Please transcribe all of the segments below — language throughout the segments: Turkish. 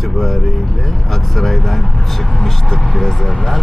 itibariyle Aksaray'dan çıkmıştık biraz evvel.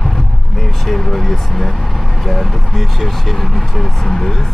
Nevşehir bölgesine geldik. Nevşehir şehrinin içerisindeyiz.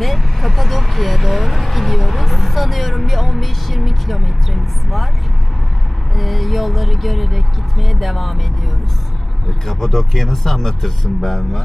Ve Kapadokya'ya doğru gidiyoruz. Sanıyorum bir 15-20 kilometremiz var. Ee, yolları görerek gitmeye devam ediyoruz. E, Kapadokya'yı nasıl anlatırsın Belma?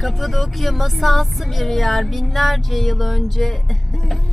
Kapadokya masalsı bir yer. Binlerce yıl önce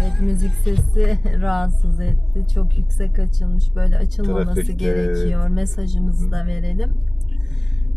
evet müzik sesi rahatsız etti. Çok yüksek açılmış. Böyle açılmaması Trafikte, gerekiyor. Mesajımızı da verelim.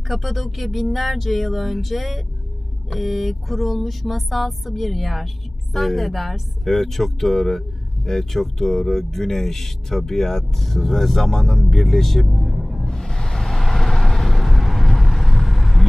Kapadokya binlerce yıl önce e, kurulmuş masalsı bir yer. Sen Evet. ne dersin? Evet çok doğru. Evet, çok doğru. Güneş, tabiat ve zamanın birleşip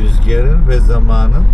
rüzgarın ve zamanın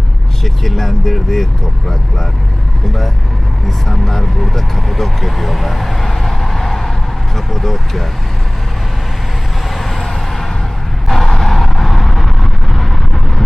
şekillendirdiği topraklar. Buna insanlar burada Kapadokya diyorlar. Kapadokya.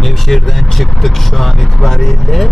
Nevşehir'den çıktık şu an itibariyle.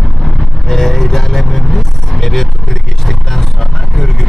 Ee, ilerlememiz Meryatoka'yı geçtikten sonra Ürgüp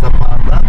sapağından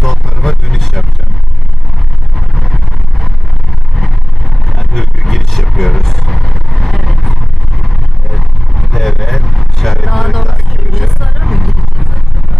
sol tarafa dönüş yapacağım. Yani Ürgüp giriş yapıyoruz. Evet. Evet. işaretleri Daha takip doğrusu edeceğim. Ünsar'a mı gideceğiz acaba?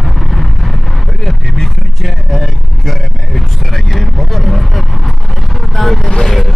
Öyle yapayım. İlk önce e, Göreme, Üç girelim olur mu? Evet,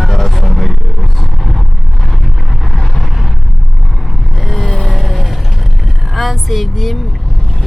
daha sonra. Ee, en sevdiğim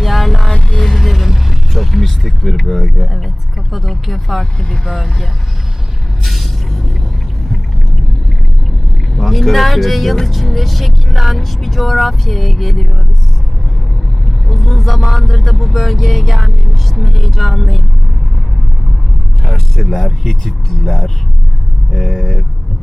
yerler diyebilirim. Çok mistik bir bölge. Evet, Kapadokya farklı bir bölge. Ankara Binlerce yıl içinde şekillenmiş bir coğrafyaya geliyoruz. Uzun zamandır da bu bölgeye gelmemiştim, heyecanlıyım. Persiler, Hititliler,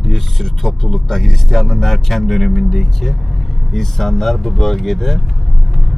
bir sürü toplulukta Hristiyanlığın erken dönemindeki insanlar bu bölgede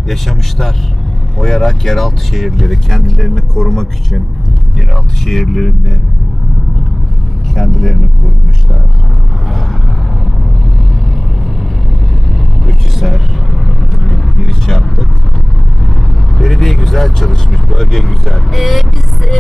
yaşamışlar. Oyarak yeraltı şehirleri kendilerini korumak için yeraltı şehirlerini kendilerini kurmuşlar. Üçhisar giriş yaptık. Belediye güzel çalışmış, bölge güzel. Ee, biz e,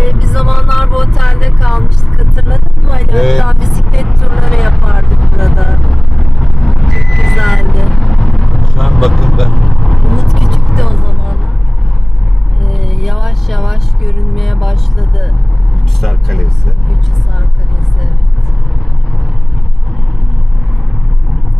e, bir zamanlar bu otelde kalmıştık, hatırladın mı? Ali? Evet. Hatta bisiklet turları yapardık burada. Çok güzeldi. Şu an bakımda. Umut küçüktü o zamanlar. Ee, yavaş yavaş görünmeye başladı Üçhisar Kalesi. Üçhisar Kalesi.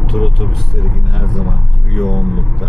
Tur otobüsleri yine her zaman gibi yoğunlukta.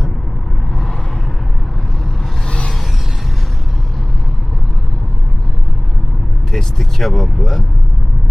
Testi kebabı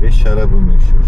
ve şarabı meşhur.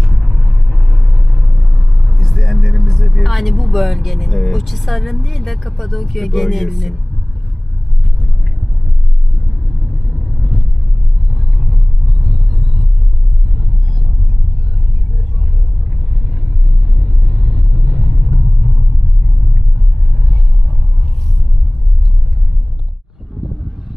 İzleyenlerimize bir Yani bu bölgenin, Evet. Uçhisar'ın değil de Kapadokya genelinin.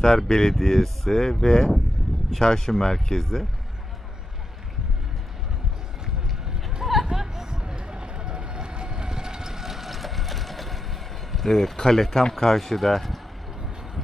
Üçhisar Belediyesi ve çarşı merkezi. Evet, kale tam karşıda.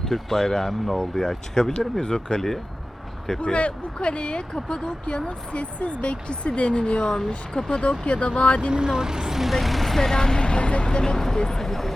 Türk bayrağının olduğu yer. Çıkabilir miyiz o kaleye? Tepeye. Buraya, bu kaleye Kapadokya'nın sessiz bekçisi deniliyormuş. Kapadokya'da vadinin ortasında yükselen bir gözetleme kulesi gibi.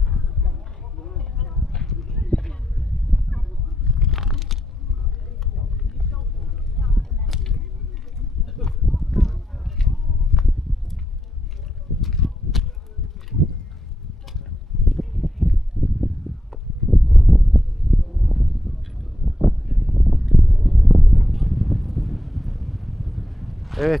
Evet,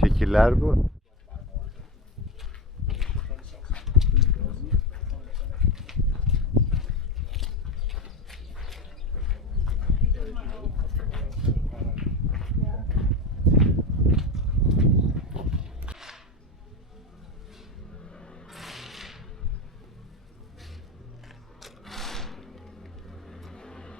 şekiller bu.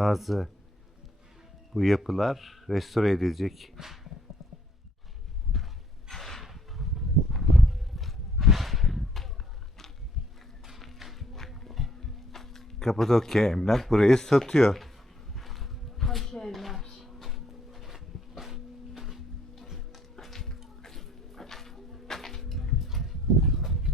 Bazı bu yapılar restore edilecek. Kapadokya Emlak burayı satıyor. Hoş evler.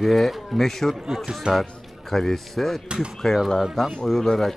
Ve meşhur Üçhisar Kalesi tüf kayalardan oyularak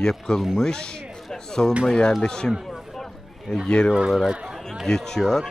yapılmış savunma yerleşim e, yeri olarak geçiyor.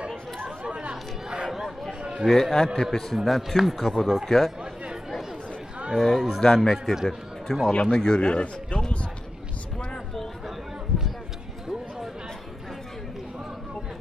Ve en tepesinden tüm Kapadokya e, izlenmektedir. Tüm alanı görüyor.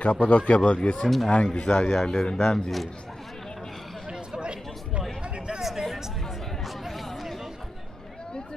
Kapadokya bölgesinin en güzel yerlerinden biri.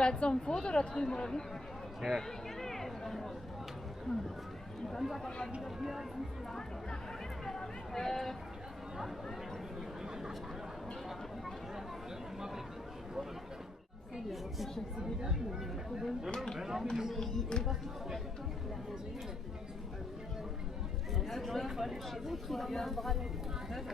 Ratzon Fodor drüben, oder wie? Ja.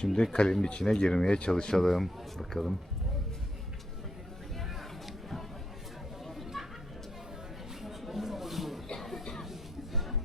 Şimdi kalenin içine girmeye çalışalım. Bakalım.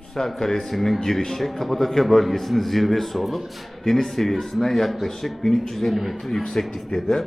Hisar Kalesi'nin girişi Kapadokya bölgesinin zirvesi olup deniz seviyesinden yaklaşık 1350 metre yüksekliktedir.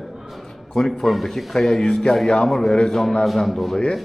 Konik formdaki kaya, yüzgar, yağmur ve erozyonlardan dolayı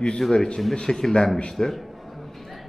yüzyıllar içinde şekillenmiştir.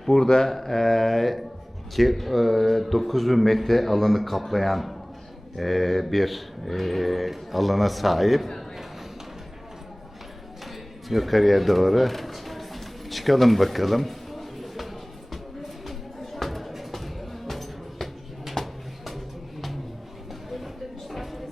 Burada eee ki eee 9000 metre alanı kaplayan eee, bir eee, alana sahip. Yukarıya doğru çıkalım bakalım.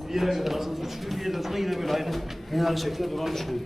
Bir yere kadar asansör çıkıyor, bir yerden sonra yine böyle aynı minare şeklinde duran çıkıyor.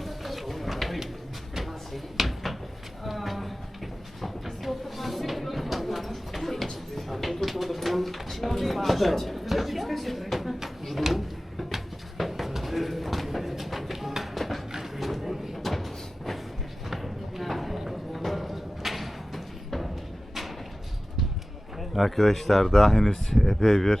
Arkadaşlar daha henüz epey bir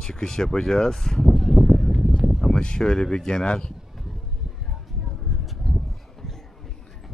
çıkış yapacağız. Ama şöyle bir genel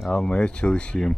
almaya çalışayım.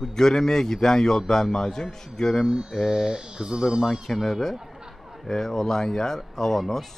Bu Göreme'ye giden yol Belmacım. Şu Görem e, Kızılırmak kenarı e, olan yer Avanos.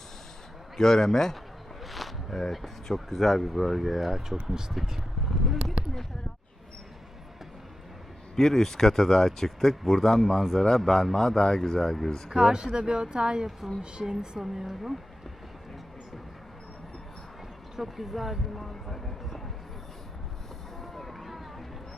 Göreme. Evet, çok güzel bir bölge ya, çok mistik. Bir üst kata daha çıktık. Buradan manzara Belma daha güzel gözüküyor. Karşıda bir otel yapılmış yeni sanıyorum. Çok güzel bir manzara.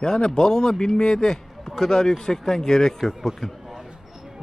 Yani balona binmeye de bu kadar yüksekten gerek yok. Bakın.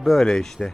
Böyle işte.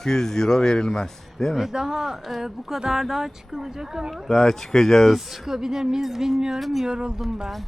200 euro verilmez. Değil mi? Ve daha e, bu kadar daha çıkılacak ama Daha çıkacağız. biz çıkabilir miyiz bilmiyorum. Yoruldum ben.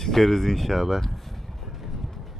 Çıkarız inşallah.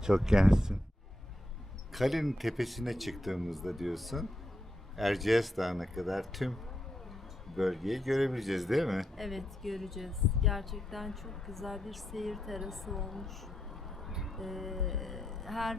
Çok gençsin. Kalenin tepesine çıktığımızda diyorsun. Erciyes Dağı'na kadar tüm bölgeyi görebileceğiz değil mi? Evet göreceğiz. Gerçekten çok güzel bir seyir terası olmuş. Ee, her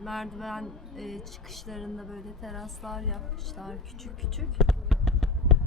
merdiven e, çıkışlarında böyle teraslar yapmışlar küçük küçük.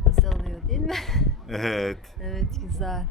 Bizi alıyor değil mi? Evet. evet güzel.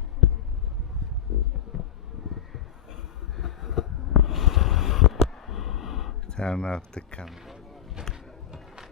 Terme attık kamera.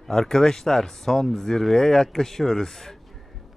Arkadaşlar son zirveye yaklaşıyoruz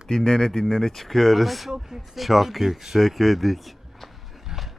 dinlene dinlene çıkıyoruz. Ama çok yüksek. Çok ve yüksek.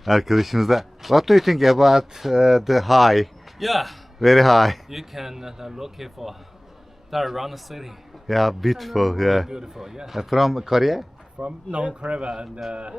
Arkadaşımız da What do you think about uh, the high? Yeah. Very high. You can uh, look for that around the city. Yeah, beautiful. Yeah. Beautiful. Yeah. Uh, from Korea? From no Korea and uh,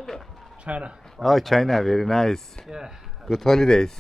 China. Oh, China. Very nice. Yeah. Good holidays.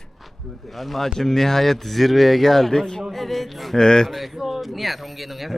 Armağacım nihayet zirveye geldik. Evet. evet.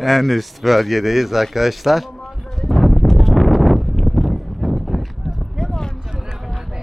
En üst bölgedeyiz arkadaşlar.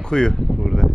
Kuyu burada.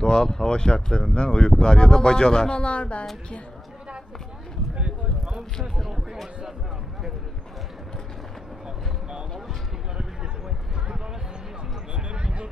Doğal hava şartlarından oyuklar ya da bacalar. Havalandırmalar belki.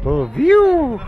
Oh, view.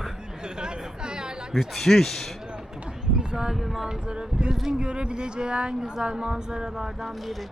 Müthiş. Güzel bir manzara. Gözün görebileceği en güzel manzaralardan biri.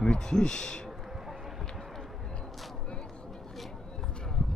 Müthiş.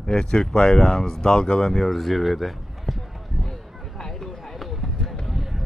Evet Türk bayrağımız dalgalanıyor zirvede.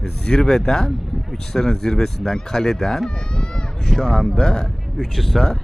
Zirveden, Üçhisar'ın zirvesinden, kaleden şu anda Üçhisar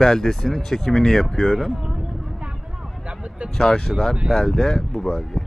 beldesinin çekimini yapıyorum. Çarşılar, belde bu bölge.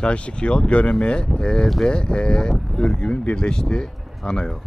Karşıdaki yol Göreme ve e, Ürgüp'ün birleştiği ana yol.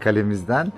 Kalemizden,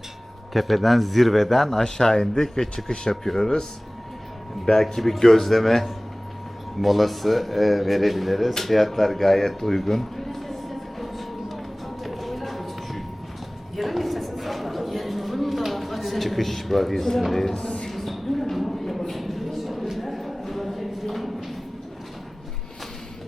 tepeden, zirveden aşağı indik ve çıkış yapıyoruz. Belki bir gözleme molası e, verebiliriz. Fiyatlar gayet uygun. Çıkış bölgesindeyiz.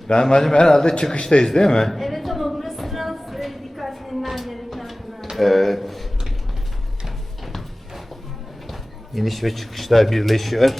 Ben bacım herhalde çıkıştayız değil mi? Evet Evet. İniş ve çıkışlar birleşiyor.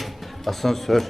Asansör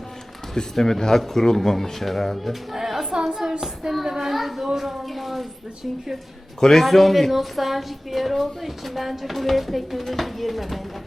sistemi daha kurulmamış herhalde. E, Asansör sistemi de bence doğru olmazdı. Çünkü Kolezyon- ve nostaljik bir yer olduğu için bence buraya teknoloji girmemeli.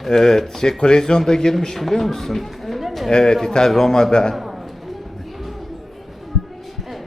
Evet, şey kolezyonda girmiş biliyor musun? Öyle mi? Evet, Tamam. İtal Roma'da.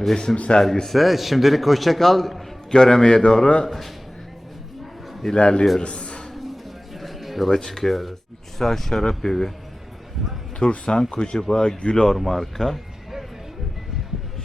Resim sergisi. Şimdilik hoşça kal. Göremeye doğru ilerliyoruz. Yola çıkıyoruz. Üçsel Şarap Evi. Tursan Kocabağ Gülor marka.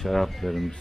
Şaraplarımız.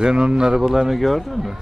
Renault'un arabalarını gördün mü?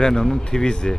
Renault'un Twizy.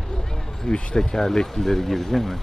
Üç tekerleklileri gibi değil mi?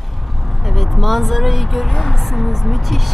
Evet manzarayı görüyor musunuz? Müthiş.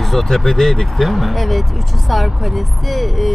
Biz o tepedeydik değil mi? Evet Üçhisar Kalesi e,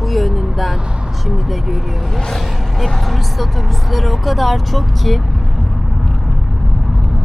bu yönünden şimdi de görüyoruz. Hep turist otobüsleri o kadar çok ki.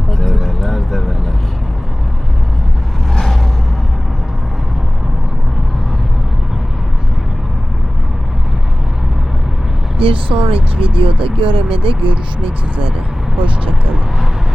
Bakın. Develer develer. Bir sonraki videoda göremede görüşmek üzere. Hoşçakalın.